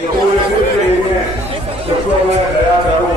کہ پورے زندگی جس کو میں دیا کروں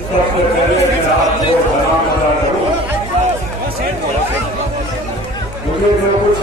سب سے پہلے میں آپ کو سلام ادا کروں مجھے جو کچھ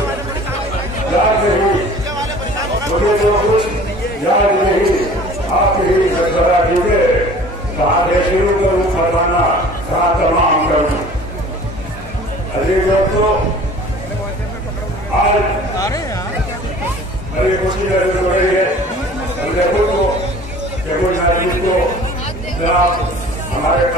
یاد نہیں مجھے جو کچھ یاد نہیں آپ ہی ذرا دیجیے کہاں سے شروع کروں فرمانا کہاں تمام کروں عزیز دوستوں آج میری خوشی کا ہو رہی ہے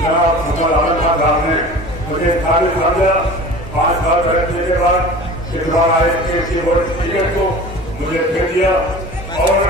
جناب محمد احمد خان صاحب نے مجھے خالد سمجھا پانچ سال بیٹھنے کے بعد اس بار آئے کے کی بورڈ ٹکٹ کو مجھے پھر دیا اور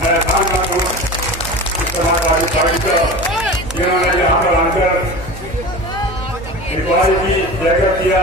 میں خان ہوں اس سماجوادی پارٹی کا جنہوں نے یہاں پر آ کر انکوائری کی جگہ کیا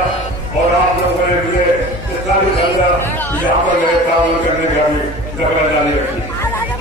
اور آپ لوگوں نے مجھے اتنا بھی سمجھا کہ یہاں پر میرے تعاون کرنے کا بھی دخل جانی رکھی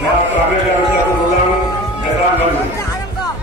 میں آپ کا ہمیشہ ہمیشہ کو بولا ہوں احسان مند ہوں۔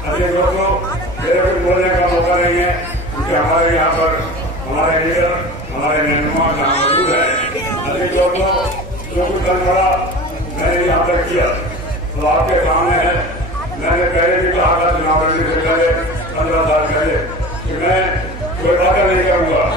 اچھے دوستوں کا ہے کیونکہ ہمارے یہاں پر ہمارے لیڈر، ہمارے رہنما یہاں موجود ہے۔ اچھے جو کچھ دن پڑا، میں نے یہاں تک کیا۔ تو آپ کے سامنے ہے۔ میں نے پہلے بھی کہا تھا چناو لڑنے سے پہلے، پندرہ سال پہلے، کہ میں کوئی وعدہ نہیں کروں گا۔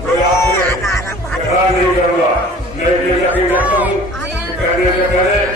کوئی آپ سے اقرار نہیں کروں گا۔ میں یہ یقین رکھتا ہوں، کہنے سے پہلے،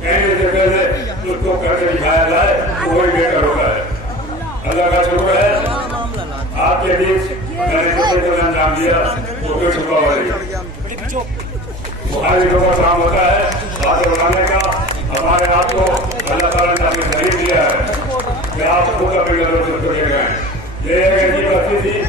کہنے سے پہلے اس کو کر کے دکھایا جائے، تو وہی بہتر کے بیچ میں نے جو کچھ انجام دیا، وہ پھر چھپا ہوا نہیں بخاری لوگوں کا کام ہوتا ہے بات بتانے کا۔ ہمارے آپ کو اللہ تعالیٰ نے اپنے ذریعے دیا ہے کہ آپ خود اپنی نظروں سے چھوڑے گئے یہ ایک ایسی بستی تھی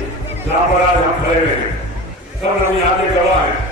جہاں پر آج ہم کھڑے ہوئے ہیں۔ سب ہم یہاں کے گواہ ہیں۔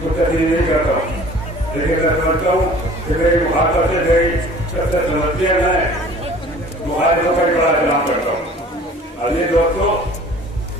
کی کچھ تجریح نہیں کرتا ہوں لیکن میں سمجھتا ہوں کہ میری مخالفت سے میری سب سے سمجھتی ہے میں مخالفوں کا بڑا احترام کرتا ہوں ابھی دوستوں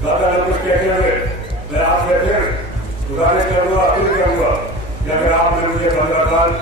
زیادہ نہ کچھ کہتے ہوئے میں آپ سے پھر گزارش کروں گا اپیل کروں گا کہ اگر آپ نے مجھے پندرہ سال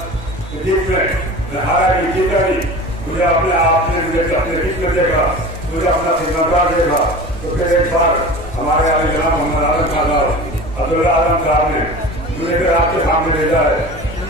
جیت میں میں ہارا کی جیتا بھی مجھے اپنے آپ نے مجھے اپنے بیچ میں دیکھا مجھے اپنا خدمتگار دیکھا تو پھر ایک بار ہمارے علی جناب محمد عالم صاحب عبداللہ عالم صاحب نے مجھے پھر آپ کے سامنے بھیجا ہے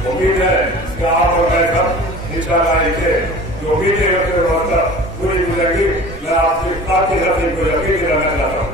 امید ہے کہ آپ اور میں سب ان لائی اللہ جو امید ہے اس وقت مطلب پوری زندگی میں آپ کی آپ کی طرف کو یقین دلانا چاہتا ہوں۔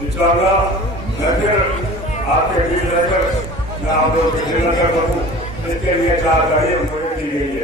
ان شاء اللہ میں پھر آپ کے بیچ رہ کر میں آپ لوگ کی خدمت کر سکوں اس کے لیے چار گاڑی ہم کو دی گئی ہے۔